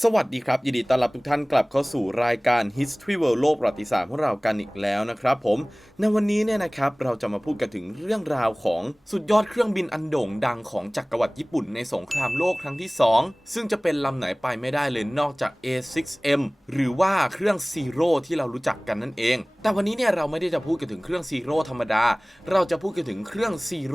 สวัสดีครับ ยินดีต้อนรับทุกท่านกลับเข้าสู่รายการ History World โลกประวัติศาสตร์ของเรากันอีกแล้วนะครับผม ในวันนี้เนี่ยนะครับเราจะมาพูดกันถึงเรื่องราวของสุดยอดเครื่องบินอันโด่งดังของจักรวรรดิญี่ปุ่นในสงครามโลกครั้งที่ 2 ซึ่งจะเป็นลำไหนไปไม่ได้เลยนอกจาก A6M หรือว่าเครื่องซีโร่ที่เรารู้จักกันนั่นเอง แต่วันนี้เนี่ยเราไม่ได้จะพูดกันถึงเครื่องซีโร่ธรรมดา เราจะพูดกันถึงเครื่องซีโ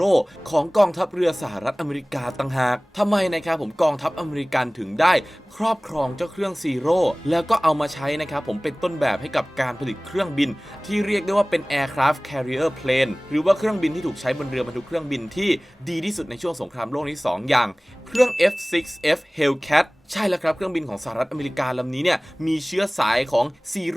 ร่ของกองทัพเรือสหรัฐอเมริกาต่างหากทำไมนะครับผมกองทัพอเมริกันถึงได้ครอบครองเจ้าเครื่องซีโร่แล้วก็เอามาใช้นะครับผมเป็นต้นแบบให้กับการผลิตเครื่องบิน ที่เรียกได้ว่าเป็น aircraft carrier plane หรือว่าเครื่องบินที่ถูกใช้บนเรือบรรทุกเครื่องบินที่ดีที่สุดในช่วงสงครามโลกที่สองอย่าง เครื่อง F6F Hellcat ใช่แล้วครับ เครื่องบินของสหรัฐอเมริกาลำนี้เนี่ยมีเชื้อสายของซีโ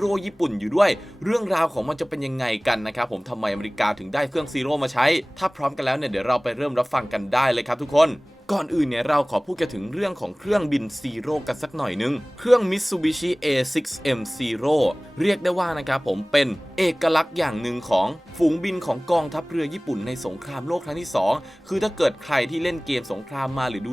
ร่ญี่ปุ่นอยู่ด้วย เรื่องราวของมันจะเป็นยังไงกันนะครับผมทำไมอเมริกาถึงได้เครื่องซีโร่มาใช้ ถ้าพร้อมกันแล้วเนี่ยเดี๋ยวเราไปเริ่มรับฟังกันได้เลยครับทุกคน ก่อนอื่นเนี่ยเราขอพูดกันถึงเรื่องของเครื่องบินซีโร่กันสักหน่อยนึง เครื่อง Mitsubishi A6M Zero เรียกได้ว่านะครับผมเป็น เอกลักษณ์อย่างหนึ่งของฝูงบินของกองทัพเรือญี่ปุ่นในสงครามโลกครั้งที่ 2 คือถ้าเกิดใครที่เล่นเกมสงครามมาหรือดู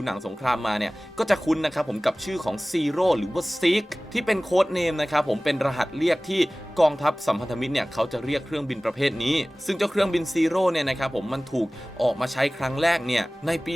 หนังสงครามมาเนี่ย ก็จะคุ้นนะครับผมกับชื่อของ Zero หรือว่า Seek ที่เป็นโค้ดเนมนะครับผมเป็นรหัสเรียกที่กองทัพสัมพันธมิตรเนี่ยเขาจะเรียกเครื่องบินประเภทนี้ ซึ่งเจ้าเครื่องบินซีโร่เนี่ยนะครับผมมันถูกออกมาใช้ครั้งแรกเนี่ยในปี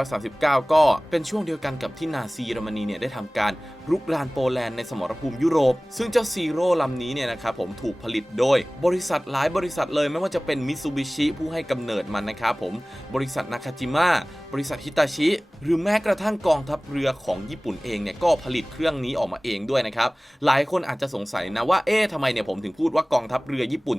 1939 ก็เป็นช่วงเดียวกันกับที่นาซีเยอรมนีเนี่ยได้ทำการรุกรานโปแลนด์ในสมรภูมิยุโรป ซึ่งเจ้าซีโร่ลำนี้เนี่ยนะครับผมถูกผลิตโดย บริษัทหลายบริษัทเลยไม่ว่าจะเป็นมิ t ซูบิชิผู้ให้กำเนิดมันนะครับผมบริษัทนาคาจิมะบริษัทฮิตาชิ หรือแม้กระทั่งกองทัพเรือของญี่ปุ่นเองเนี่ยก็ผลิตเครื่องนี้ออกมาเองด้วยนะครับหลายคนอาจจะสงสัยนะว่าเอ๊ะทำไมเนี่ยผมถึงพูดว่ากองทัพเรือญี่ปุ่น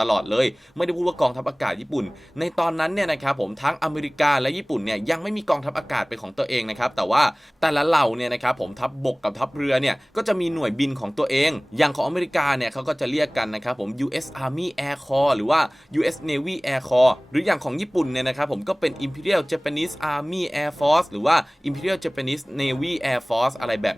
ตลอดเลย ไม่ได้พูดว่ากองทัพอากาศญี่ปุ่น ในตอนนั้นเนี่ยนะครับผมทั้งอเมริกาและญี่ปุ่นเนี่ยยังไม่มีกองทัพอากาศเป็นของตัวเองนะครับแต่ว่าแต่ละเหล่าเนี่ยนะครับผมทัพบกกับทัพเรือเนี่ยก็จะมีหน่วยบินของตัวเอง อย่างของอเมริกาเนี่ยเขาก็จะเรียกกันนะครับผม US Army Air Corps หรือว่า US Navy Air Corps หรืออย่างของญี่ปุ่นเนี่ยนะครับผมก็เป็น Imperial Japanese Army Air Force หรือว่า Imperial Japanese Navy Air Force อะไรแบบ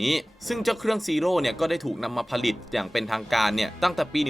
นี้ ซึ่งเจ้าเครื่องซีโร่เนี่ยก็ได้ถูกนำมาผลิตอย่างเป็นทางการเนี่ยตั้งแต่ปี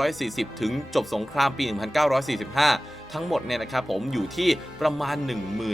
1940 ถึงจบสงครามปี 1945 ทั้งหมดเนี่ยนะครับผมอยู่ที่ประมาณ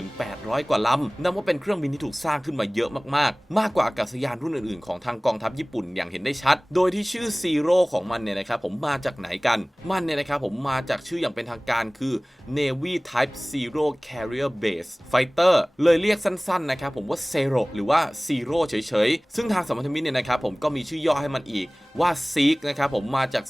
1,800 กว่าลำนับว่าเป็นเครื่องบินที่ถูกสร้างขึ้นมาเยอะมากๆ มากกว่าอากาศยานรุ่นอื่นๆ ของทางกองทัพญี่ปุ่นอย่างเห็นได้ชัด โดยที่ชื่อซีโร่ของมันเนี่ยนะครับผมมาจากไหนกัน มันเนี่ยนะครับผมมาจากชื่ออย่างเป็นทางการคือ Navy Type Zero Carrier Base Fighter เลยเรียกสั้นๆนะครับผมว่า Zero หรือว่า Zero เฉยๆ ซึ่งทางสมรรถมิตรเนี่ยนะครับผมก็มีชื่อย่อให้มันอีกว่า Seek นะครับผมมาจาก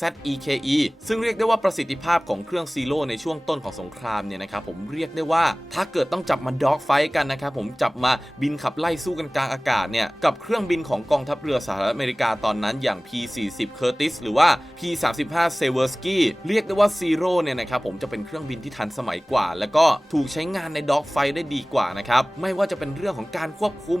ZEKE ซึ่งเรียกได้ว่าประสิทธิภาพของเครื่องซีโร่ในช่วงต้นของสงครามเนี่ยนะครับผมเรียกได้ว่าถ้าเกิดต้องจับมาด็อกไฟกันนะครับผมจับมาบินขับไล่สู้กันกลางอากาศเนี่ยกับเครื่องบินของกองทัพเรือสหรัฐอเมริกาตอนนั้นอย่าง P40 Curtis หรือว่า P35 Seversky เรียกได้ว่า Zero เนี่ยนะครับผมจะเป็นเครื่องบินที่ทันสมัยกว่า แล้วก็ถูกใช้งานในด็อกไฟได้ดีกว่านะครับไม่ว่าจะเป็นเรื่องของการควบคุม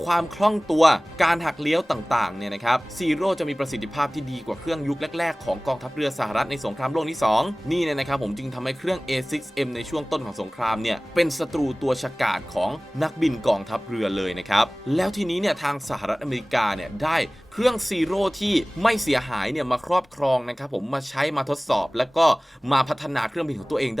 ความคล่องตัว การหักเลี้ยวต่างๆเนี่ยนะครับ Zero จะมีประสิทธิภาพที่ดีกว่าเครื่องยุคแรก ๆ ของกองทัพเรือสหรัฐในสงครามโลกที่ 2 นี่เนี่ยนะครับผมจึงทำให้เครื่อง A A6M ในช่วงต้นของสงครามเนี่ยเป็นศัตรูตัวฉกาจของนักบินกองทัพเรือเลยนะครับ แล้วทีนี้เนี่ยทางสหรัฐอเมริกาเนี่ยได้เครื่องซีโร่ที่ไม่เสียหายเนี่ยมาครอบครองนะครับผมมาใช้มาทดสอบ แล้วก็มาพัฒนาเครื่องบินของตัวเองไ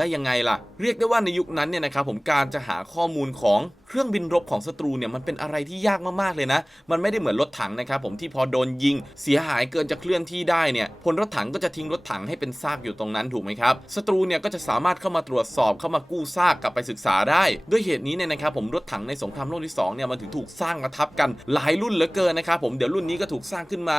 ด้ยังไงล่ะ เรียกได้ว่าในยุคนั้นเนี่ยนะครับผมการจะหาข้อมูลของ เครื่องบินรบของศัตรูเนี่ยมันเป็นอะไรที่ยากมากๆเลยนะ มันไม่ได้เหมือนรถถังนะครับผมที่พอโดนยิง เสียหายเกินจะเคลื่อนที่ได้เนี่ยพลรถถังก็จะทิ้งรถถังให้เป็นซากอยู่ตรงนั้นถูกไหมครับศัตรูเนี่ยก็จะสามารถเข้ามาตรวจสอบเข้ามากู้ซากกลับไปศึกษาได้ ด้วยเหตุนี้เนี่ยนะครับผมรถถังในสงครามโลกที่2เนี่ยมันถึงถูกสร้างมาทับกันหลายรุ่นเหลือเกินนะครับผมเดี๋ยวรุ่นนี้ก็ถูกสร้างขึ้นมา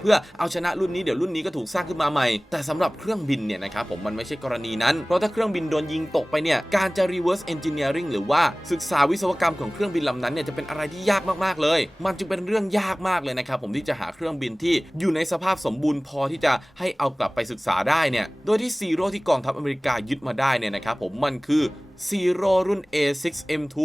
เพื่อเอาชนะรุ่นนี้เดี๋ยวรุ่นนี้ก็ถูกสร้างขึ้นมาใหม่ แต่สำหรับเครื่องบินเนี่ยนะครับผมมันไม่ใช่กรณีนั้นเพราะถ้าเครื่องบินโดนยิงตกไปเนี่ยการจะ reverse engineering หรือว่าศึกษาวิศวกรรมของเครื่องบินลำนั้นเนี่ยจะเป็นอะไรที่ยากมากๆเลย มันจึงเป็นเรื่องยากมากเลยนะครับผมที่จะหาเครื่องบินที่อยู่ในสภาพสมบูรณ์พอที่จะให้เอากลับไปศึกษาได้เนี่ยโดยที่ซีโร่ที่กองทัพอเมริกายึดมาได้เนี่ยนะครับผมมันคือซีโร่รุ่น A6M2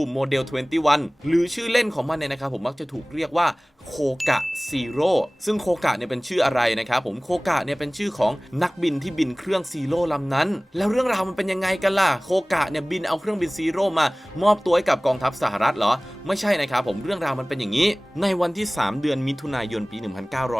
Model 21 หรือชื่อเล่นของมันเนี่ยนะครับผมมักจะถูกเรียกว่าโคกะซีโร่ซึ่งโคกะเนี่ยเป็นชื่ออะไรนะครับผมโคกะเนี่ยเป็นชื่อของนักบินที่บินเครื่องซีโร่ลำนั้น แล้วเรื่องราวมันเป็นยังไงกันล่ะโคกะเนี่ยบินเอาเครื่องบินซีโร่มามอบตัวให้กับกองทัพสหรัฐเหรอ ไม่ใช่นะครับผมเรื่องราวมันเป็นอย่างนี้ ในวันที่ 3 เดือนมิถุนายนปี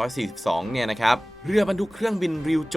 1942 เนี่ยนะครับเรือบรรทุกเครื่องบินริวโจ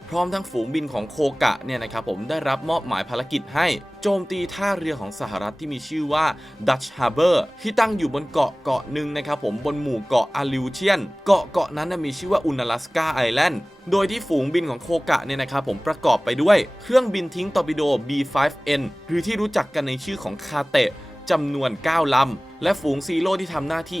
พร้อมทั้งฝูงบินของโคกะเนี่ยนะครับผมได้รับมอบหมายภารกิจให้ โจมตีท่าเรือของสหรัฐที่มีชื่อว่า Dutch Harbor ที่ตั้งอยู่บนเกาะเกาะหนึ่งนะครับผมบนหมู่เกาะอาลิวเชียน เกาะเกาะนั้นมีชื่อว่าอุนาลัสกาไอแลนด์โดยที่ฝูงบินของโคกะเนี่ยนะครับผมประกอบไปด้วย เครื่องบินทิ้งตอร์ปิโด B5N หรือที่รู้จักกันในชื่อของคาเตะ จำนวน 9 ลำ และฝูงซีโร่ที่ทำหน้าที่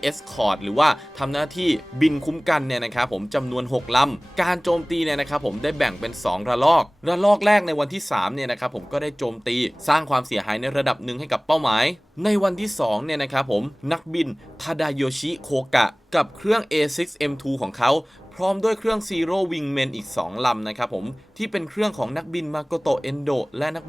เอสคอร์ดหรือว่าทำหน้าที่บินคุ้มกันเนี่ยนะครับผมจำนวน 6 ลำ การโจมตีเนี่ยนะครับผมได้แบ่งเป็น 2 ระลอก ระลอกแรกในวันที่ 3 เนี่ยนะครับผมก็ได้โจมตีสร้างความเสียหายในระดับหนึ่งให้กับเป้าหมาย ในวันที่ 2 เนี่ยนะครับผมนักบินทาดาโยชิโคกะ กับเครื่อง A6M2 ของเขาพร้อมด้วยเครื่อง Zero Wingman อีก 2 ลำนะครับผมที่เป็นเครื่องของนักบินมาโกโตเอนโดและนัก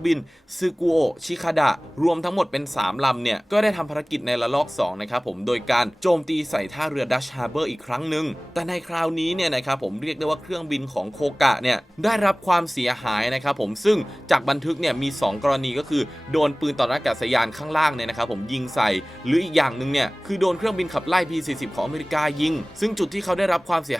บินซึกุโอชิคาดะรวมทั้งหมดเป็น 3 ลำเนี่ย ก็ได้ทำภารกิจในระลอก 2 นะครับผมโดยการโจมตีใส่ท่าเรือดัชฮาร์เบอร์อีกครั้งหนึ่งแต่ในคราวนี้เนี่ยนะครับผมเรียกได้ว่าเครื่องบินของโคกะเนี่ย ได้รับความเสียหายนะครับผมซึ่งจากบันทึกเนี่ยมี 2 กรณีก็คือ โดนปืนต่ออากาศยานข้างล่างเนี่ยนะครับผมยิงใส่ หรืออีกอย่างหนึ่งเนี่ยคือโดนเครื่องบินขับไล่ P40 ของอเมริกายิง ซึ่งจุดที่เขาได้รับความเสีย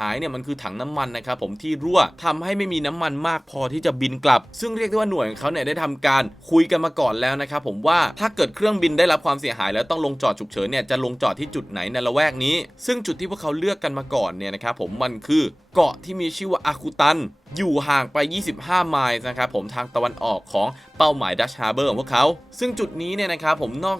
หายเนี่ยมันคือถังน้ำมันนะครับผมที่รั่วทำให้ไม่มีน้ำมันมากพอที่จะบินกลับ ซึ่งเรียกได้ว่าหน่วยของเขาเนี่ยได้ทำการคุยกันมาก่อนแล้วนะครับผมว่าถ้าเกิดเครื่องบินได้รับความเสียหายแล้วต้องลงจอดฉุกเฉินเนี่ยจะลงจอดที่จุดไหนในละแวกนี้ ซึ่งจุดที่พวกเขาเลือกกันมาก่อนเนี่ยนะครับผมมันคือเกาะที่มีชื่อว่าอาคุตัน อยู่ห่างไป 25 ไมล์นะครับผมทางตะวันออกของเป้าหมายดัชฮาร์เบอร์ของพวกเขา ซึ่งจุดนี้เนี่ยนะครับผมนอก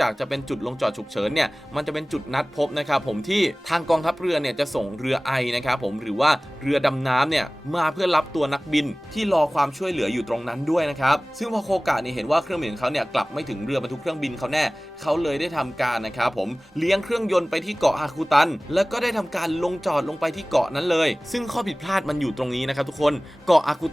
จากจะเป็นจุดลงจอดฉุกเฉินเนี่ยมันจะเป็นจุดนัดพบนะครับผมที่ทางกองทัพเรือเนี่ยจะส่งเรือไอนะครับผมหรือว่าเรือดำน้ำเนี่ยมาเพื่อรับตัวนักบินที่รอความช่วยเหลืออยู่ตรงนั้นด้วยนะครับซึ่งพอโคกะเนี่ยเห็นว่าเครื่องบินของเขาเนี่ยกลับไม่ถึงเรือบรรทุกเครื่องบินเขาแน่เขาเลยได้ทำการนะครับผมเลี้ยงเครื่องยนต์ไปที่เกาะอาคุตัน แล้วก็ได้ทำการลงจอดลงไปที่เกาะนั้นเลย ซึ่งข้อผิดพลาดมันอยู่ตรงนี้นะครับทุกคนเกาะอาคุ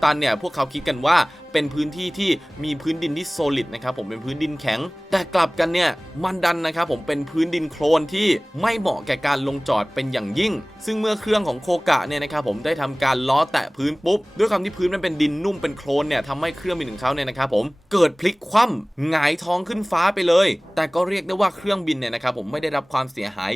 ตันเนี่ยพวกเขาคิดกันว่าเป็นพื้นที่ที่มีพื้นดินที่โซลิดนะครับผมเป็นพื้นดินแข็ง แต่กลับกันเนี่ยมันดันนะครับผมเป็นพื้นดินโคลนที่ไม่เหมาะแก่การลงจอดเป็นอย่างยิ่ง ซึ่งเมื่อเครื่องของโคกะเนี่ยนะครับผมได้ทำการล้อแตะพื้นปุ๊บ ด้วยความที่พื้นมันเป็นดินนุ่มเป็นโคลนเนี่ยทำให้เครื่องบินของเขาเนี่ยนะครับผมเกิดพลิกคว่ำหงายท้องขึ้นฟ้าไปเลย แต่ก็เรียกได้ว่าเครื่องบินเนี่ยนะครับผมไม่ได้รับความเสียหาย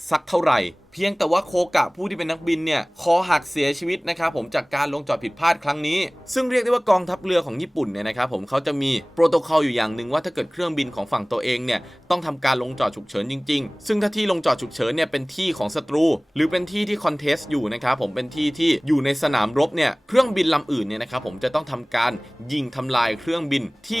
สักเท่าไหร่ เพียงแต่ว่าโคกะผู้ที่เป็นนักบินเนี่ยคอหักเสียชีวิตนะครับผมจากการลงจอดผิดพลาดครั้งนี้ ซึ่งเรียกได้ว่ากองทัพเรือของญี่ปุ่นเนี่ยนะครับผมเขาจะมีโปรโตคอลอยู่อย่างหนึ่งว่าถ้าเกิดเครื่องบินของฝั่งตัวเองเนี่ยต้องทำการลงจอดฉุกเฉินจริง ๆ ซึ่งถ้าที่ลงจอดฉุกเฉินเนี่ยเป็นที่ของศัตรู หรือเป็นที่ที่คอนเทสต์อยู่นะครับผมเป็นที่ที่อยู่ในสนามรบเนี่ยเครื่องบินลำอื่นเนี่ยนะครับผมจะต้องทำการยิงทำลายเครื่องบิน ที่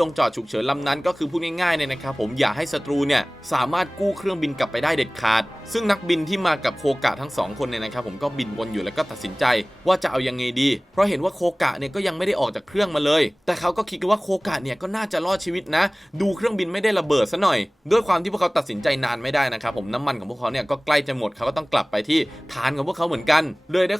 ลงจอดฉุกเฉินลำนั้น ก็คือพูดง่ายๆเนี่ยนะครับผมอย่าให้ศัตรูเนี่ยสามารถกู้เครื่องบินกลับไปได้เด็ดขาด ซึ่งนักบินที่มากับโคกะทั้งสองคนเนี่ยนะครับผมก็บินวนอยู่แล้วก็ตัดสินใจว่าจะเอายังไงดี เพราะเห็นว่าโคกะเนี่ยก็ยังไม่ได้ออกจากเครื่องมาเลย แต่เขาก็คิดกันว่าโคกะเนี่ยก็น่าจะรอดชีวิตนะ ดูเครื่องบินไม่ได้ระเบิดซะหน่อย ด้วยความที่พวกเขาตัดสินใจนานไม่ได้นะครับผมน้ำมันของพวกเขาเนี่ยก็ใกล้จะหมดเขาก็ต้องกลับไปที่ฐานของพวกเขาเหมือนกัน เลยได้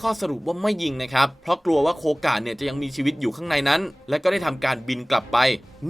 ข้อสรุปว่าไม่ยิงนะครับเพราะกลัวว่าโคกะเนี่ยจะยังมีชีวิตอยู่ข้างในนั้น และก็ได้ทำการบินกลับไป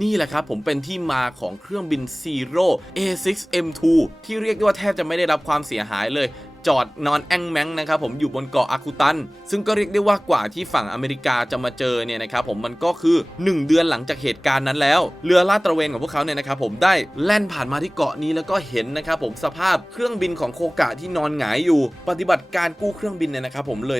นี่แหละครับผมเป็นที่มาของเครื่องบิน Zero A6M2 ที่เรียกได้ว่าแทบจะไม่ได้รับความเสียหายเลย จอดนอนแองแมงนะครับผมอยู่บนเกาะอาคุตัน ซึ่งก็เรียกได้ว่ากว่าที่ฝั่งอเมริกาจะมาเจอเนี่ยนะครับผมมันก็คือ 1 เดือนหลังจากเหตุการณ์นั้นแล้ว เรือลาดตระเวนของพวกเขาเนี่ยนะครับผมได้แล่นผ่านมาที่เกาะนี้แล้วก็เห็นนะครับผมสภาพเครื่องบินของโคกะที่นอนหงายอยู่ ปฏิบัติการกู้เครื่องบินเนี่ยนะครับผมเลย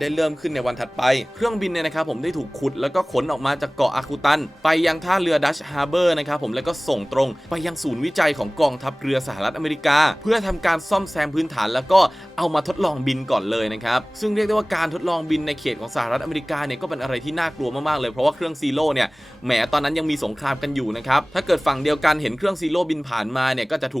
ได้เริ่มขึ้นในวันถัดไป เครื่องบินเนี่ยนะครับผมได้ถูกขุดแล้วก็ขนออกมาจากเกาะอาคุตัน ไปยังท่าเรือดัชฮาร์เบอร์นะครับผมแล้วก็ส่งตรงไปยังศูนย์วิจัยของกองทัพเรือสหรัฐอเมริกา เพื่อทำการซ่อมแซมพื้นฐานแล้วก็เอามาทดลองบินก่อนเลยนะครับ ซึ่งเรียกได้ว่าการทดลองบินในเขตของสหรัฐอเมริกาเนี่ยก็เป็นอะไรที่น่ากลัวมากๆเลยเพราะว่าเครื่องซีโร่เนี่ยแหมตอนนั้นยังมีสงครามกันอยู่นะครับถ้าเกิดฝั่งเดียวกันเห็นเครื่องซีโร่บินผ่านมาเนี่ยก็จะถู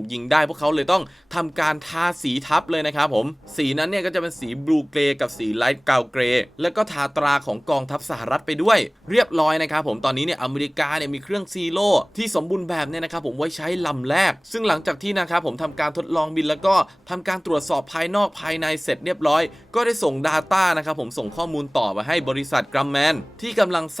กยิงได้พวกเขาเลยต้องทำการทาสีทับเลยนะครับผมสีนั้นเนี่ยก็จะเป็นสีบลูเกรกับสีไลท์เกาเกรแล้วก็ทาตราของกองทัพสหรัฐไปด้วย เรียบร้อยนะครับผมตอนนี้เนี่ยอเมริกาเนี่ยมีเครื่องซีโร่ที่สมบูรณ์แบบเนี่ยนะครับผมไว้ใช้ลำแรก ซึ่งหลังจากที่นะครับผมทำการทดลองบินแล้วก็ทำการตรวจสอบภายนอกภายในเสร็จเรียบร้อย ก็ได้ส่ง Data นะครับผมส่งข้อมูลต่อไปให้บริษัทกรัมแมนที่กำลังส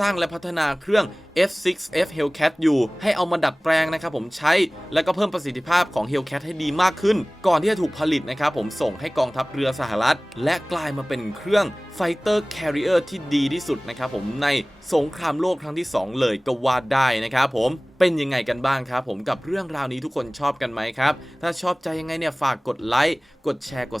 ร้างและพัฒนาเครื่อง F6F Hellcat อยู่ ให้เอามาดัดแปลงนะครับผมใช้แล้วก็เพิ่มประสิทธิภาพของ Hellcat ให้ดีมากขึ้น ก่อนที่จะถูกผลิตนะครับผมส่งให้กองทัพเรือสหรัฐ และกลายมาเป็นเครื่องไฟเตอร์แคริเออร์ที่ดีที่สุดนะครับผมในสงครามโลกครั้งที่ 2 เลยก็ว่าได้นะครับผมเป็นยังไงกันบ้างครับผมกับเรื่องราวนี้ทุกคนชอบกันไหมครับ ถ้าชอบใจยังไงเนี่ยฝากกดไลค์กดแชร์กด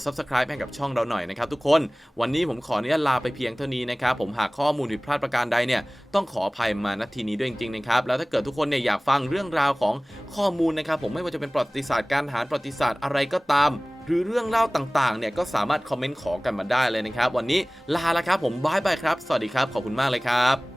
Subscribe ให้กับช่องเราหน่อยนะครับทุกคนวันนี้ผมขออนุญาตลาไปเพียงเท่านี้นะครับผมหากข้อมูลผิดพลาดประการใดเนี่ยต้องขออภัยมาณทีนี้ด้วยจริงๆนะครับแล้วถ้าเกิดทุกคนเนี่ยอยากฟังเรื่องราวของข้อมูลนะครับผมไม่ว่าจะเป็นประวัติศาสตร์การทหารประวัติศาสตร์อะไรก็ตามหรือเรื่องเล่าต่างๆ เนี่ยก็สามารถคอมเมนต์ขอกันมาได้เลยนะครับ วันนี้ลาแล้วครับผมบายบายครับ สวัสดีครับ ขอบคุณมากเลยครับ